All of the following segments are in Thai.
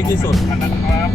จุดที่พีคที่สุดนะครับ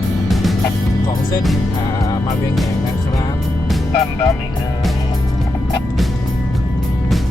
ของเส้นอ่ามาเวียงแหงนะครับตั้งดำอีกหนึ่ง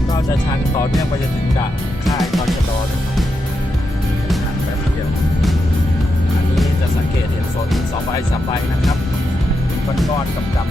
ก็จะชันต่อเนื่องไปจนถึงด่านค่ายตอนชะดอนะครับห่างแป๊บเดียวอันนี้จะสังเกตเห็นฝนสองใบสามใบนะครับก้อนๆกับดำ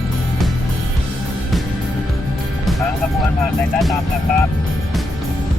ทางขบวนผ่านในใต้ตามนะครับ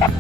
ครับ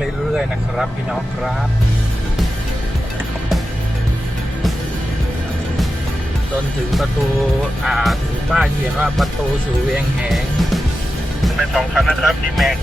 เนื่องเรื่อยๆนะครับ พี่น้องครับจนถึงประตูอ่าถึงป้ายเขียนว่าประตูสู่เวียงแหงเป็นสองคันนะครับดีแม็ก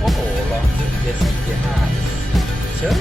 โอ้โหลองขึ้นเกียร์สี่เกียร์ห้าเชย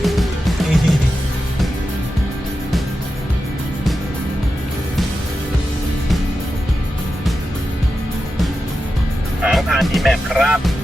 หางผ่านดีแม็กครับ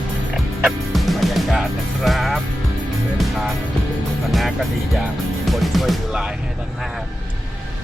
คณะก็ดีอย่างมีคนช่วยดูลน์ให้ด้านหน้า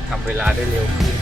ทำเวลาได้เร็วขึ้น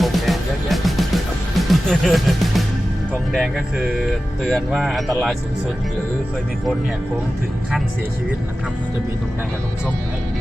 ธงแดงเยอะแยะครับธงแดงก็คือเตือนว่าอันตรายสูงสุด หรือเคยมีคนแหกโค้งถึงขั้นเสียชีวิตนะครับ มันจะมีธงแดงกับธงส้มให้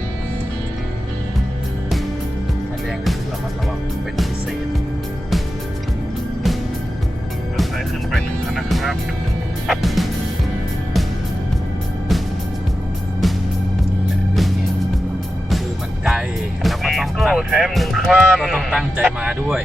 ด้วย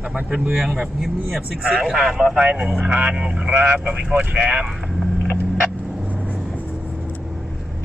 แต่มันเป็นเมืองแบบเงียบๆซิกหางๆผ่าอะนมอเตอร์ไซค์หนึ่งคันครับกับวิโก้แชมป์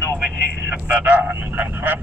ดูไปที่สัตดาหนึ่งคันครับ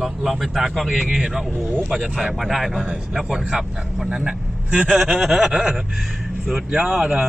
ลองลองไปตากล้องเองให้เห็นว่า โอ้โหกว่าจะถ่ายออกมาได้เนาะได้ใช่แล้วคนขับน่ะคนนั้นน่ะ สุดยอดอะ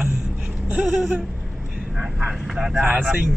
หางผ่านสัตดาขาครับซิ่ง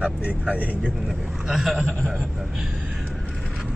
ขับเองใครเองยุ่งเลย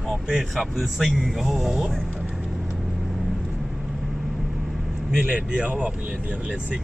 หมอเป้ขับคือซิ่งโอ้โห มีเลนเดียวเขาบอกมีเลนเดียวเป็นเลนซิ่ง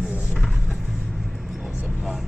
โอ้โหโอ้สะพาน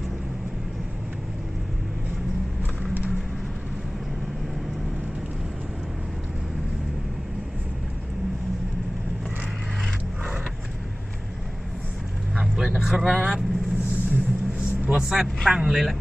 หักเลยนะครับตัว แซดตั้งเลยแหละ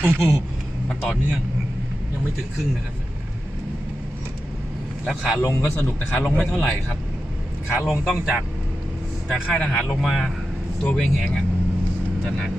โอ้โหมันต่อเนื่องยังไม่ถึงครึ่งนะครับ แล้วขาลงก็สนุกแต่ขาลงไม่เท่าไหร่ครับ ขาลงต้องจากจากค่ายทหารลงมาตัวเวียงแหงอะจะหนัก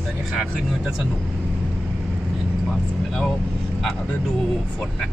แต่นี่ขาขึ้นมันจะสนุกเห็นความสวยแล้วอะฤดูฝนนะ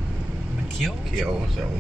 มันเคี้ยวเขียวเขียว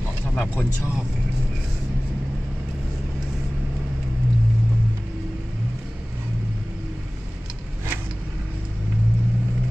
เหมาะสำหรับคนชอบ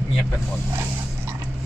เงียบ กันหมด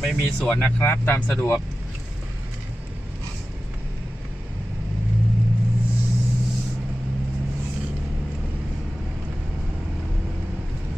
ไม่มีสวนนะครับตามสะดวก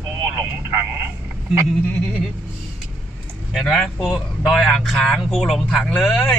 ปูหลงถัง เห็นไหมผู้ดอยอ่างขางผู้หลงถังเลย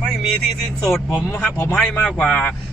ไม่มีที่สิ้นสุดผมให้ผมให้มากกว่า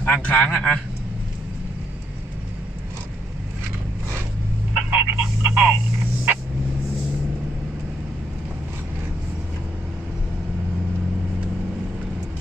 อ่างขางอะ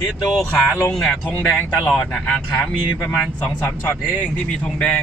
คิดดูขาลงเนี่ยธงแดงตลอดน่ะอ่างขามีประมาณสองสามช็อตเองที่มีธงแดง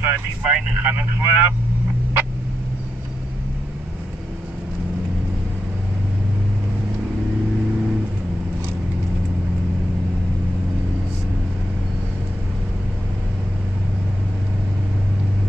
ใส่บิ๊กไบหนึ่งคันนะครับ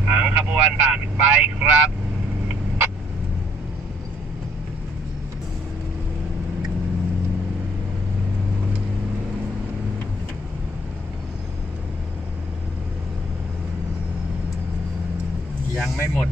หางขบวนผ่านบิ๊กไบ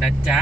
ะจ๊ะ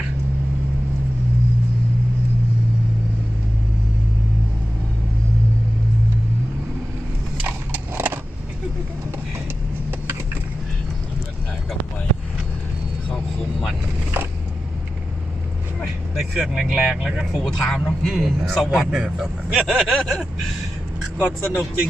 มีปัญหากับไม้เข้าคุมมันแม่ได้เครื่องแรงๆ แล้วก็ฟูลไทม์นะอืมสวรรค์สวรรค์กดสนุกจริง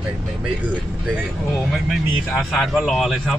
ไม่ไม่ไม่อื่น ได้อื่นโอ้ไม่ไม่มีอาคารว่ารอเลยครับ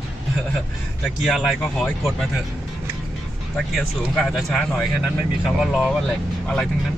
จะเกียร์อะไรก็ขอให้กดมาเถอะถ้าเกียร์สูงก็อาจจะช้าหน่อยแค่นั้นไม่มีคำว่ารอว่าแหลกอะไรทั้งนั้น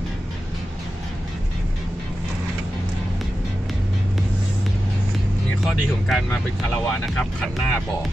มีข้อดีของการมาเป็นคาราวานนะครับคันหน้าบอก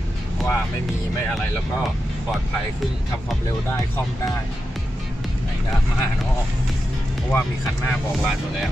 ว่าไม่มีไม่อะไรแล้วก็ปลอดภัยขึ้นทำความเร็วได้คล่อมได้ไม่ดราม่าเนาะเพราะว่ามีคันหน้าบอกลานอยู่แล้ว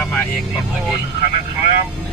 ถ้ามาเองเนี่ยมาเอง Mohon kanan kelam. ใน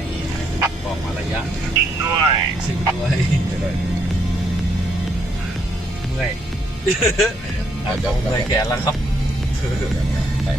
บอกมาระยะ Ding doi. สิ่งด้วยไม่ได้เมื่อยอาจจะเมื่อยแขนแล้วครับไป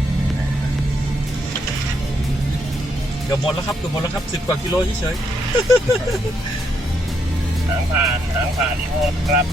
เกือบหมดแล้วครับเกือบหมดแล้วครับสิบกว่ากิโลเฉยหางผ่านหางผ่านที่โหดครับ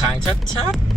คางชัดๆ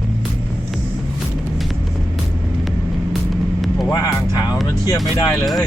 ผมว่าอ่างขาวมันเทียบไม่ได้เลย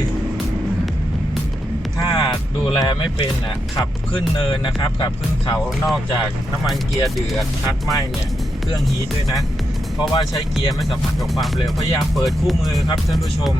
ถ้าดูแลไม่เป็นอะ ขับขึ้นเนินนะครับ ขับขึ้นเขานอกจากน้ำมันเกียร์เดือดพักไหมเนี่ย เครื่องฮีทด้วยนะ เพราะว่าใช้เกียร์ไม่สัมผัสกับความเร็ว พยายามเปิดคู่มือครับท่านผู้ชม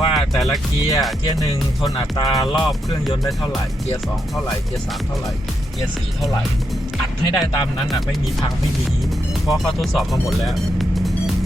ว่าแต่ละเกียร์เกียร์หนึ่งทนอัตรารอบเครื่องยนต์ได้เท่าไหร่ เกียร์สองเท่าไหร่ เกียร์สามเท่าไหร่ เกียร์สี่เท่าไหร่ ให้ได้ตามนั้นอะไม่มีพังไม่มีฮีทเพราะเขาทดสอบมาหมดแล้ว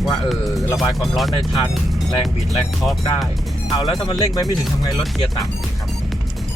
ว่าเออระบายความร้อนได้ทัน แรงบิดแรงทอร์กได้ เอาแล้วถ้ามันเร่งไปไม่ถึงทำไงลดเกียร์ต่ำครับ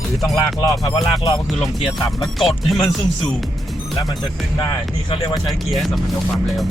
หรือต้องลากรอบครับว่าลากรอบก็คือลงเกียร์ต่ำแล้วกดให้มันสูงๆแล้วมันจะขึ้นได้ นี่เขาเรียกว่าใช้เกียร์ให้สัมพันธ์กับความเร็ว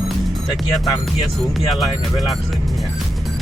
จะเกียร์ต่ำเกียร์สูงเกียร์อะไรเนี่ยเวลาขึ้นเนี่ย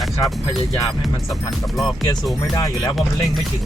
นะครับพยายามให้มันสัมพันธ์กับรอบเกียร์สูงไม่ได้อยู่แล้วเพราะมันเร่งไม่ถึง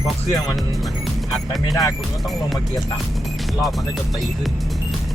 เพราะเครื่องมันมันอัดไปไม่ได้คุณก็ต้องลงมาเกียร์ต่ำ รอบมันก็จะตีขึ้น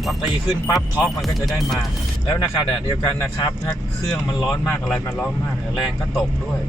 พอตีขึ้นปั๊บท็อร์กมันก็จะได้มา แล้วนะครับแต่เดียวกันนะครับ ถ้าเครื่องมันร้อนมากอะไรมันร้อนมากเนี่ยแรงก็ตกด้วย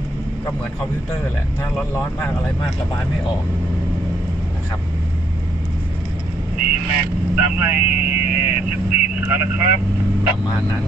ก็เหมือนคอมพิวเตอร์แหละถ้าร้อนร้อนๆมากอะไรมากระบายไม่ออกนะครับดีแม็กตามในสิบสี่คันครับประมาณนั้น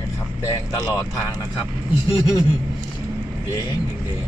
นะครับ แดงต ลอดทางนะครับแดงแดง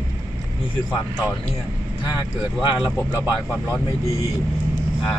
นี่คือความต่อเนื่องถ้าเกิดว่าระบบระบายความร้อนไม่ดีอ่า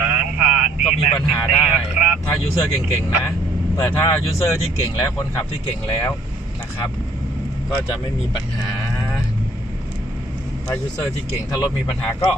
หางผ่านก็มีปัญหาได้ครับถ้ายูเซอร์เก่งๆนะ แต่ถ้ายูเซอร์ที่เก่งแล้วคนขับที่เก่งแล้วนะครับ ก็จะไม่มีปัญหา ถ้ายูเซอร์ที่เก่งถ้ารถมีปัญหาก็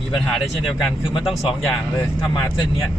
มีปัญหาได้เช่นเดียวกัน คือมันต้องสองอย่างเลย ถ้ามาเส้นเนี้ย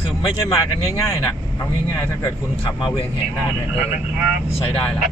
คือไม่ใช่มากันง่ายๆนะเอาง่ายๆ ถ้าเกิดคุณขับมาเวียงแหงได้เนี่ยเอคัอนครับใช้ได้ละ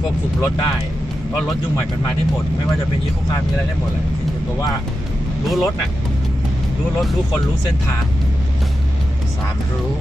ควบคุมรถได้เพราะรถยุคใหม่มันมาได้หมด ไม่ว่าจะเป็นยี่ห้อคาร์มีอะไรได้หมดแหละที่อยู่กับว่ารู้รถน่ะ รู้รถรู้คนรู้เส้นทางสามรู้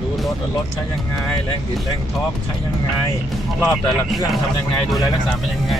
รู้รถว่ารถใช้ยังไง แรงบิดแรงทอร์กใช้ยังไง รอบแต่ละเครื่องทำยังไงดูแลรักษาเป็นยังไง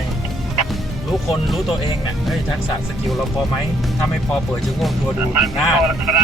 รู้คนรู้ตัวเองเนี่ยเฮ้ยทักษะสกิลเราพอไหม ถ้าไม่พอเปิดชะโงกตัวดูหน้า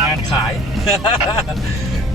งานขาย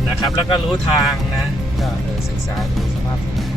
นะครับ แล้วก็รู้ทางนะก็เออศึกษาดูสภาพของทาง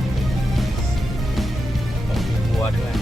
ต้องดูวัวด้วย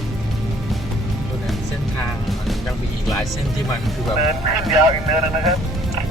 ดูเนี่ยเส้นทางมันยังมีอีกหลายเส้นที่มันคือแบบเดินขึ้นยาวอีกเนินหนึงนะครับ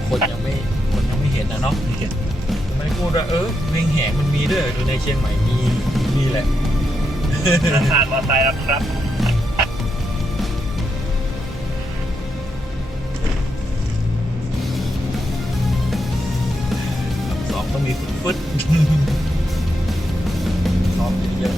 คนยังไม่คนยังไม่เห็นนะเนาะไม่ได้พูดว่าเออเวียงแหงมันมีด้วยเหรอดูในเชียงใหม่มีมีแหละผ่านมอเตอร์ไซค์แล้วครับ ซ้อมเยอะ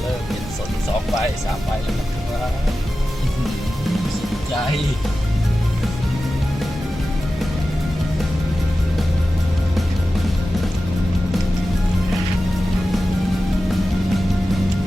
เริ่มเป็นสนสองใบสามใบแล้วนะครับสุดใจ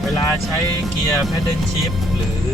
เวลาใช้เกียร์แพดเดิลชิฟหรือ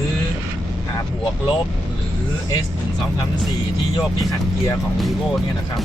อาบวกลบหรือ S 1 2 3 4ที่โยกที่ขันเกียร์ของ r ีโวเนี่ยนะครับ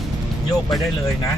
โยกไปได้เลยนะ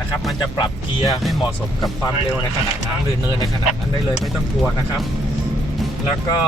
นะครับ มันจะปรับเกียร์ให้เหมาะสมกับความเร็วในขณะนั้นหรือเนินในขณะนั้นได้เลยไม่ต้องกลัวนะครับ แล้วก็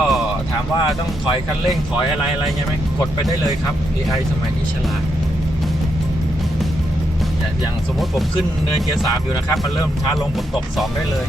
ถามว่าต้องถอยคันเร่งถอยอะไรอะไรเงี้ยไหมกดไปได้เลยครับ AI สมัยนี้ฉลาดอย่างอย่างสมมติผมขึ้นเนินเกียร์สามอยู่นะครับ มันเริ่มช้าลงผมตกสองได้เลย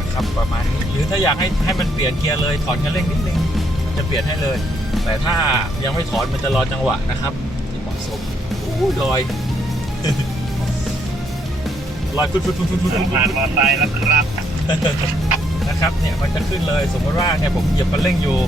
นะครับประมาณนี้หรือถ้าอยากให้ให้มันเปลี่ยนเกียร์เลยถอนคันเร่งนิดนึงมันจะเปลี่ยนให้เลย แต่ถ้ายังไม่ถอนมันจะรอจังหวะนะครับที่เหมาะสมอู้ลอย ลอยฟุดฟุดฟุดฟุดฟุดฟุดผ่านมอไซค์แล้วครับนะครับเนี่ยมันจะขึ้นเลยสมมติว่าเนี่ยผมเหยียบคันเร่งอยู่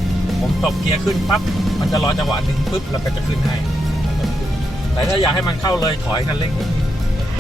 ผมตบเกียร์ขึ้นปั๊บมันจะรอจังหวะหนึ่งปุ๊บแล้วก็จะขึ้นให้แล้วก็ขึ้นแต่ถ้าอยากให้มันเข้าเลยถอยคันเร่งนิดนึง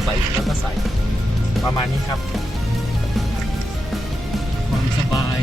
ใส่แล้วก็ใส่ประมาณนี้ครับ ความสบาย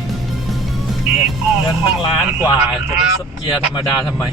เงินตั้งล้านกว่าจะไปเกียร์ธรรมดาทำไม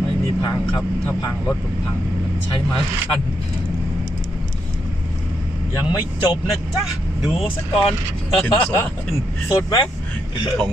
ไม่มีพังครับ ถ้าพังรถผม ใช้มาทุกคัน ยังไม่จบนะจ๊ะ ดูซะก่อนขึ้นสดขึ้นสุดไหมขึ้นทอง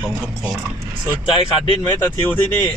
ทองทบคงสุดใจขาดดิ้นไหมตะทิวที่นี่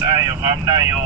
ได้อยู่ครับได้อยู่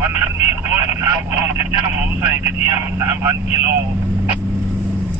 วันนั้นมีคนถามบอกจะจ้างผมใส่กระเทียมสามพันกิโล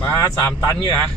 มาสามตันนี่นะ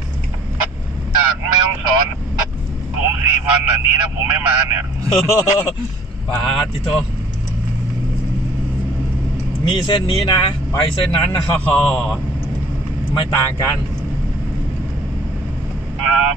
จากแม่ฮ่องสอน ผมสี่พันอะนี้นะผมไม่มาเนี่ย ปาติโตมีเส้นนี้นะ ไปเส้นนั้นนะฮอไม่ต่างกัน ครับ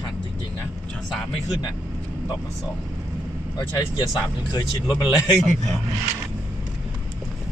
ชันจริง ๆ นะสามไม่ขึ้นอะตกมาสอง ก็ใช้เกียร์สามจนเคยชินรถมันแรง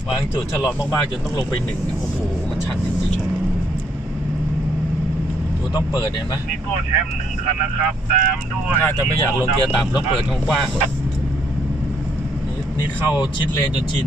บางจุดชะลอมากๆจนต้องลงไปหนึ่งอะโอ้โหมันชันจริงๆตัวต้องเปิดเห็นไหมมีโก้แชมป์หนึ่งคันนะครับ ตามด้วยถ้าจะไม่อยากลงเกียร์ต่ำต้องเปิดกว้างๆนี่นี่เข้าชิดเลนจนชิน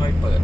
ค่อยๆเปิด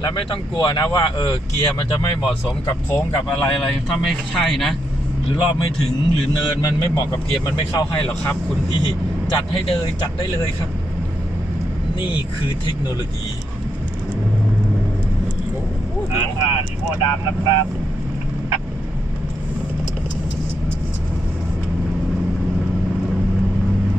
แล้วไม่ต้องกลัวนะว่าเออเกียร์มันจะไม่เหมาะสมกับโค้งกับอะไรอะไรถ้าไม่ใช่นะ หรือรอบไม่ถึงหรือเนินมันไม่เหมาะกับเกียร์มันไม่เข้าให้หรอกครับ คุณพี่จัดให้เลยจัดได้เลยครับ นี่คือเทคโนโลยีโอ้โหทางผ่านที่โพดำนะครับ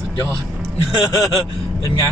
สุดยอด เป็นไง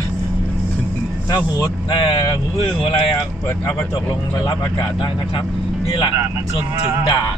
ถ้าหูเอ่อหูอื้อหูอะไรอะเปิดเอากระจกลงมารับอากาศได้นะครับ นี่แหละจนถึงด่าน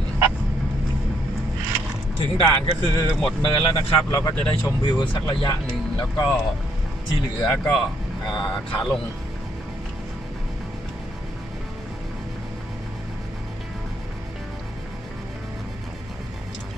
ถึงด่านก็คือหมดเนินแล้วนะครับ เราก็จะได้ชมวิวสักระยะหนึ่งแล้วก็ที่เหลือก็อ่าขาลง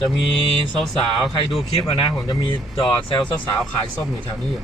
จะมีสาวๆ ใครดูคลิปอะนะ ผมจะมีจอดแซลสาวๆ ขายส้มอยู่แถวนี้อยู่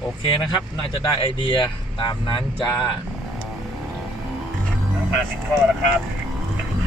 โอเคนะครับ น่าจะได้ไอเดียตามนั้นจ้าทางผ่านสิบข้อนะครับ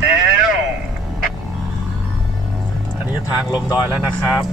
แล้วอันนี้ทางลงดอยแล้วนะครับ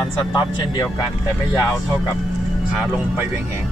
อนสต็อปเช่นเดียวกัน แต่ไม่ยาวเท่ากับขาลงไปเวียงแหง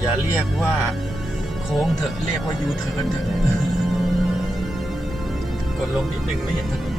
อย่าเรียกว่าโค้งเถอะเรียกว่ายูเทิร์นเถอะกดลงนิดนึงไม่เห็นถนน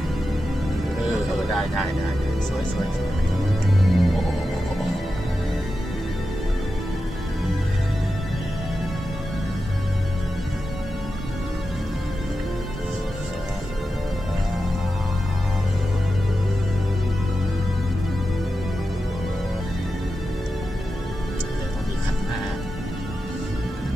เออเออได้ได้ได้สวยสวยสวย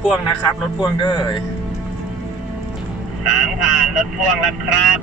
พ่วงนะครับ รถพ่วงเด้อทางผ่านรถพ่วงแล้วครับ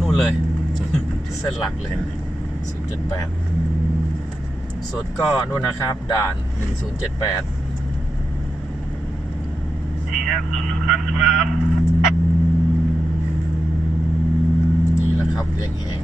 นู่นเลย เส้นหลักเลยศูนย์เจ็ดแปดสุดก็นู่นนะครับ ด่านหนึ่งศูนย์เจ็ดแปดที่ห้าศูนย์หนึ่งคันครับนี่แหละครับเรียงแหง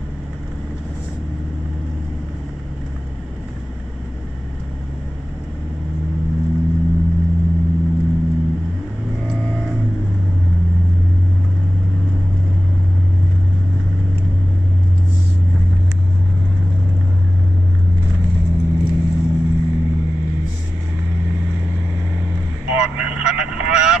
บอดหนึ่งคันนะครับ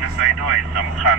จะใส่ด้วยสำคัญ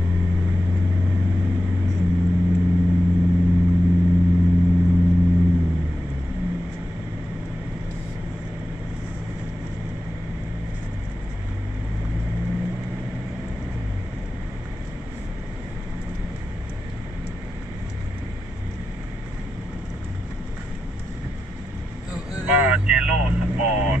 มาเจโร่สปอร์ต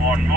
วอนโว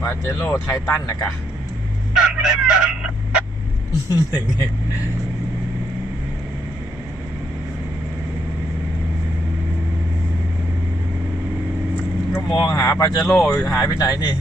ปาเจโร่ไททันนะกะตันเต็มตันถึงไงก็มองหาปาเจโร่หายไปไหนนี่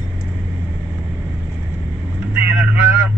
ดีนะครับ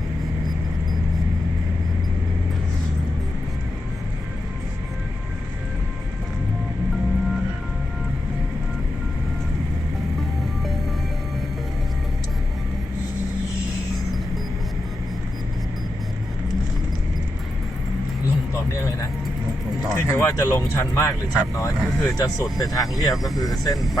ต่อคือให้คือว่าจะลงชันมากหรือชันน้อยครับก็คือจะสุดไปทางเรียบก็คือเส้นไป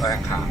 ดอยอ่างขาง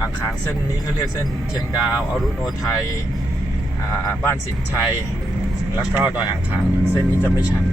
อ่างขางเส้นนี้เขาเรียกเส้นเชียงดาวอรุโนไทยอ่าบ้านสินชัย แล้วก็ดอยอ่างขางเส้นนี้จะไม่ชัน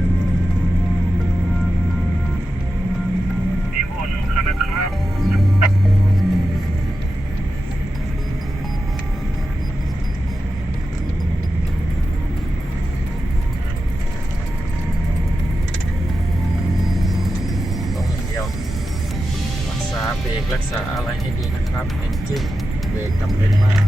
รกรักษาอะไรให้ดีนะครับเอนจินเบรกจำเป็นมาก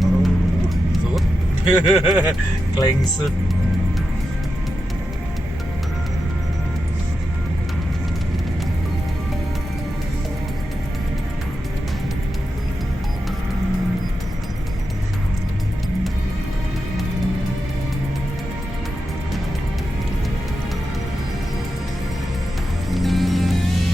โอ้สุดเกรงสุด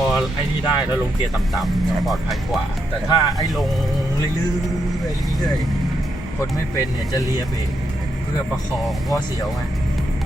อไอ้นี่ได้แล้วลงเกียร์ต่ำๆยังปลอดภัยกว่า แต่ถ้าไอ้ลงเรื่อยๆเรื่อยๆคนไม่เป็นเนี่ยจะเลียเบรกเพื่อประคองเพราะว่าเสียวไง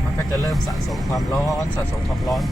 มันก็จะเริ่มสะสมความร้อนสะสมความร้อน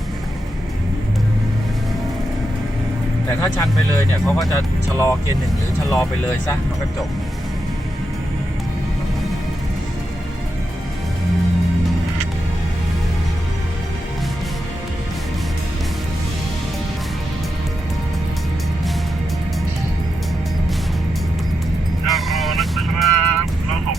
แต่ถ้าชันไปเลยเนี่ยเขาก็จะชะลอเกียร์หนึ่งหรือชะลอไปเลยซะมันก็จบ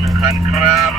หนึ่งคันครับ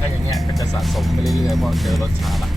ถ้าอย่างเงี้ยก็จะสะสมไปเรื่อยๆเพราะเจอรถช้าละ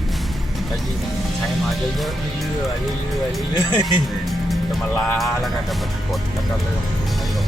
แล้วยิ่งใช้มาเยอะๆเรื่อยๆเรื่อยๆเรื่อยๆจะมาล้าแล้วก็จะมากดแล้วก็เริ่มไม่ลง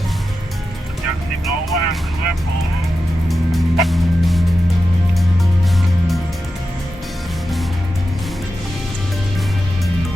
จากสิบล้อว่างครับผม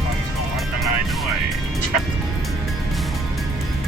ความสูงอันตรายด้วย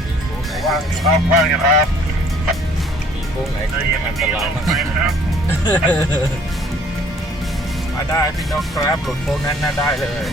มีโค้งไหนว่างอยู่ครับว่างอยู่ครับุ้งไหนเลที่ยไม่ยังอันตรายงบ้างไปครับมาได้พี่น้องครับหลุดโค้งนั้นน่าได้เลย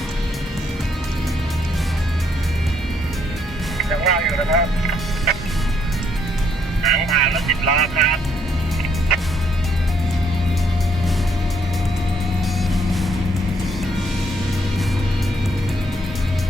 ยังว่างอยู่นะครับหางผ่านแล้วสิบล้อครับ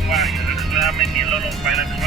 ว่างอยู่นะครับไม่มีรถลงไปนะครับ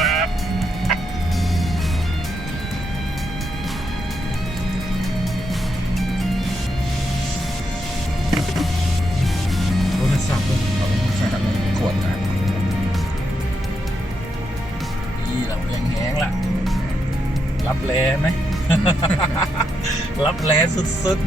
สุด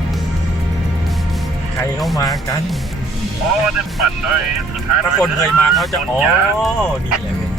ๆ ใครเข้ามากันโอ้ได้ปั่นด้วยสุดท้ายถ้าคนเคยมาเขาจะอ๋อนี่แหละเว้ย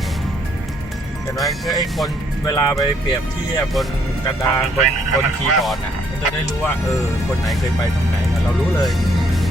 เห็นไหมคือไอ้คนเวลาไปเปรียบเทียบบนกระดานบนบนคีย์บอร์ดน่ะมันจะได้รู้ว่าเออคนไหนเคยไปตรงไหนเรารู้เลย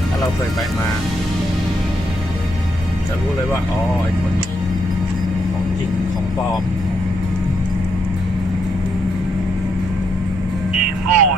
ถ้าเราเคยไปมา จะรู้เลยว่าอ๋อไอ้คนนี้ของจริงของปลอม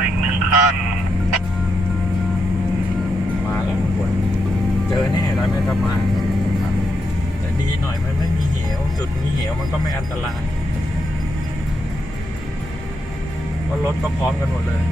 อีกหนึ่งคัน มาแล้วทุกคนเจอแน่ร้อยเมตรประมาณแต่ดีหน่อยมันไม่มีเหว จุดมีเหวมันก็ไม่อันตรายเพราะรถก็พร้อมกันหมดเลย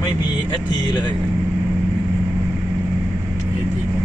ไม่มีเอทีเลยเอทีหมด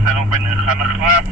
ใส่ลงไปหนึ่งคันนะครับ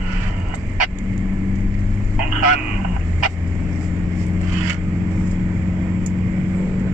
สองคัน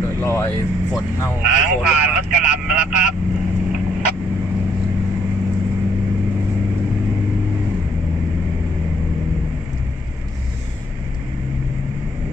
โดยรอยฝนเอาหางโคลนลผ่าน ง ร มา ถกระหลำแล้วครับ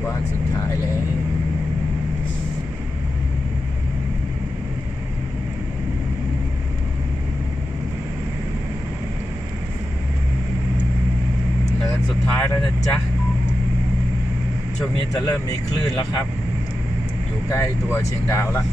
บ้านสุดท้ายแล้ว เนิน สุดท้ายแล้วนะจ๊ะ ช่วงนี้จะเริ่มมีคลื่นแล้วครับ อยู่ใกล้ตัวเชียงดาวแล้ว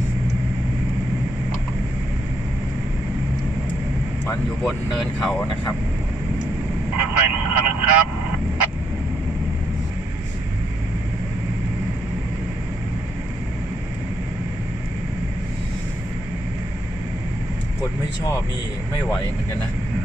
มันอยู่บนเนินเขานะครับค่อยๆหนึ่งคันนะครับคนไม่ชอบนี่ไม่ไหวเหมือนกันนะอื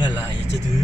มเมื่อไหร่จะถึ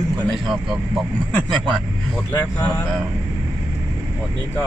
งคนไม่ชอบก็บอกไม่ไหวหมดแล้วคหรัมดบแล้วหมดนี้ก็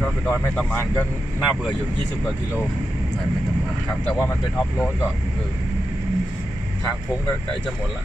ก็คือดอยแม่ตะมานก็น่าเบื่ออยู่ 20กว่ากิโลไม่ไม่ต้องมาครับ แต่ว่ามันเป็นออฟโรดก็คือทางโค้งก็ใกล้จะหมดละ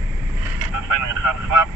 ค่อยๆหนึ่งคันครับ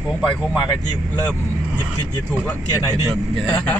โค้งไปโค้งมาก็ยิบเริ่มหยิบผิดหยิบถูกแล้วเกียร์ไหนดีเกียร์ไหนดี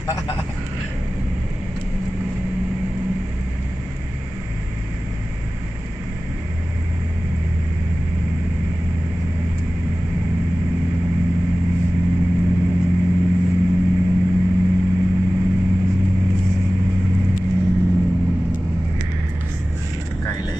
ไกลเลย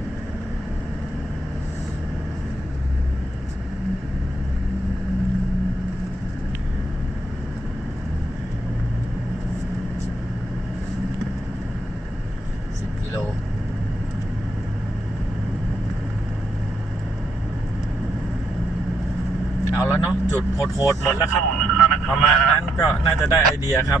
เนาะ จุดโหดๆหมดแล้วครับหนึ่งคันนะคปรับระมาณนั้นก็น่าจะได้ไอเดียครับ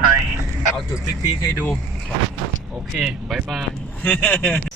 ไทยเอาจุดพีคๆให้ดู โอเคบายบายอย่